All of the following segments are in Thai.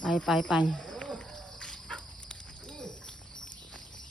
ไปไปไป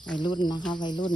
วัยรุ่นนะคะวัยรุ่น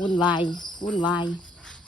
วุ่นวายวุ่นวาย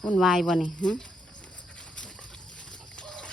วุ่นวายบ่นี่ฮะ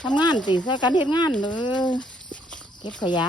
ทำงานสิเสกันเฮ็ดงานเลยเก็บขยะ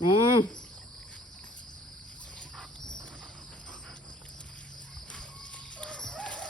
แหน่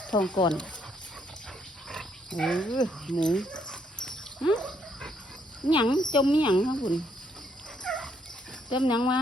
ทองก่อนเออหมู หยังจมหยังครับคุณจมหยังมา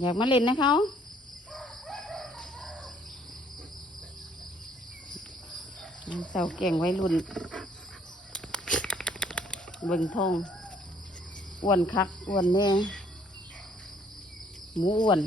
อยากมาเล่นนะเขาเสาเก่งไว้รุ่น เบิ่งทองอ้วนคักอ้วนแน่หมูอ้วน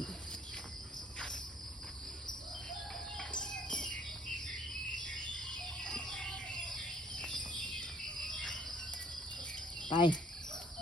ไป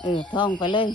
เออท่องไปเลย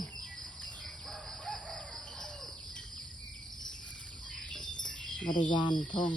บริยานท่อง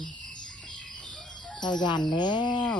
เข้ายานแล้ว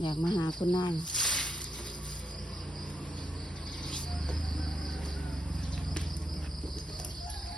อยากมาหาคุณนายอืม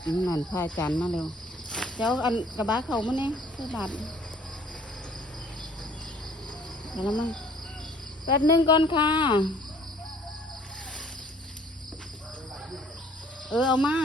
นั่นพาจันมาเร็ว เจ้าอันกระบะเขามาเนี่ยใส่บาทแล้วมั้งแป๊บหนึงก่อนค่ะ เออเอามา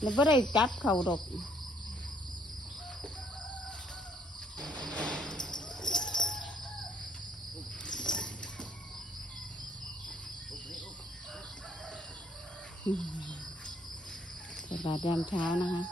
เดี๋ยวไม่ได้จับเขาดอกใส่บาทยามเช้านะคะ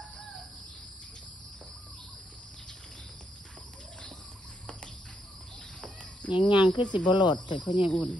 ยังยังคือสิบโลดแต่เขายังอุ่น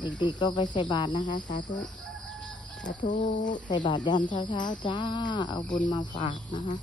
เด็กๆก็ไปใส่บาตรนะคะ สาธุ สาธุ ใส่บาตรยามเช้าๆจ้า เอาบุญมาฝากนะคะ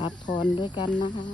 รับพรด้วยกันนะคะ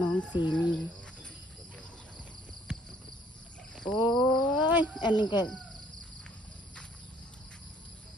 น้องสีมีโอ้ย อันนี้ก็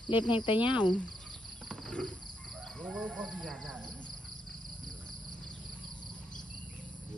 เล็บแห่งตะเงา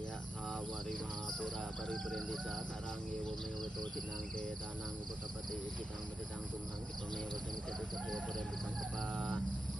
ยะภาวริมหาปุราปริปุเรนติสาคารังเอวเมวะโตจินังเตตานังอุปกปปติอิจิตังปฏิตังตุมหังกิปะเมวะสมิจตุสพเพปุเรนติสังกปา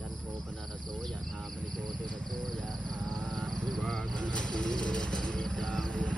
จันโทปนารโสยะธามณิโตเตระโสยะธาวิวาสันติโยตันติตังอุทา